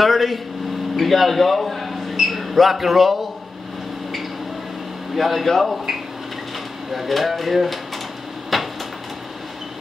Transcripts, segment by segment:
6.30? 6.30? We gotta go. Rock and roll. We gotta go. Gotta get out of here.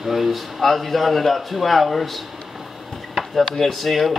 Ozzy's on in about two hours. Definitely gonna see him.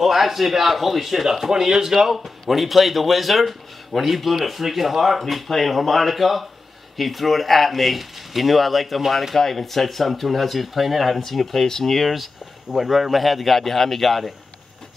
Oh, actually about, holy shit, about 20 years ago, when he played the Wizard, when he blew the freaking heart, when he's playing harmonica, he threw it at me. He knew I liked the harmonica. I even said something to him as he was playing it. I haven't seen you play this in years. It went right over my head. The guy behind me got it.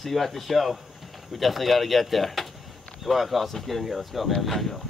See you at the show. We definitely got to get there. Come on, Carlos, let's get in here. Let's go, man. We gotta go.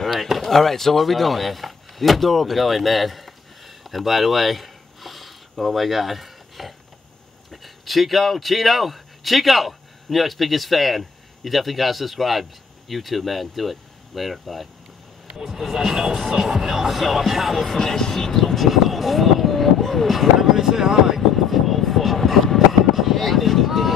All right. All right, so what are we doing? man. Leave the door We're open. going, man. And by the way, oh my God. Chico, Chino, Chico, New York's biggest fan. You definitely gotta subscribe. YouTube, man. Do it. Later. Bye. Cause I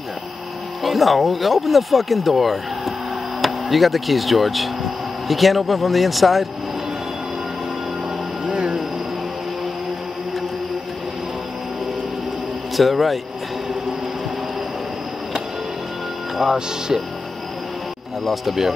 in there. Oh, no, open the fucking door. You got the keys, George. He can't open from the inside? To the right. Oh shit. I lost a beer.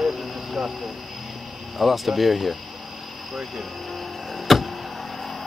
I lost a beer here. Right here.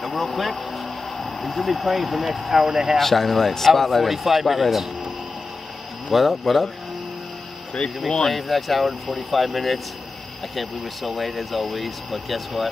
And real quick, he's gonna be playing for the next hour and a half. Shining light. Spotlight him. 45 Spotlight minutes. him. What up? What up? He's gonna be playing for the next hour and 45 minutes. I can't believe we're so late as always, but guess what?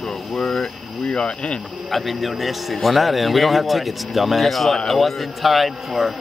So we're we are in. I've been doing this since We're not in. We don't have 1981. tickets, dumbass. Guess what? I Yeah, wasn't we're- in time for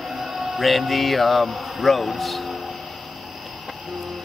Randy um, Rhoads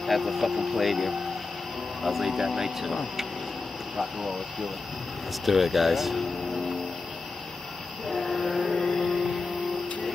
at the fucking Palladium. I was late that night too. Rock and roll, let's do it. Let's do it, guys. You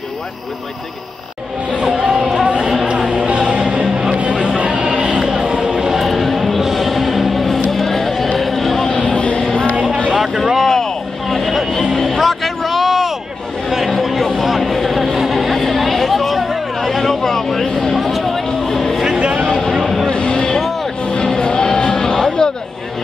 know what? With my ticket.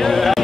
Know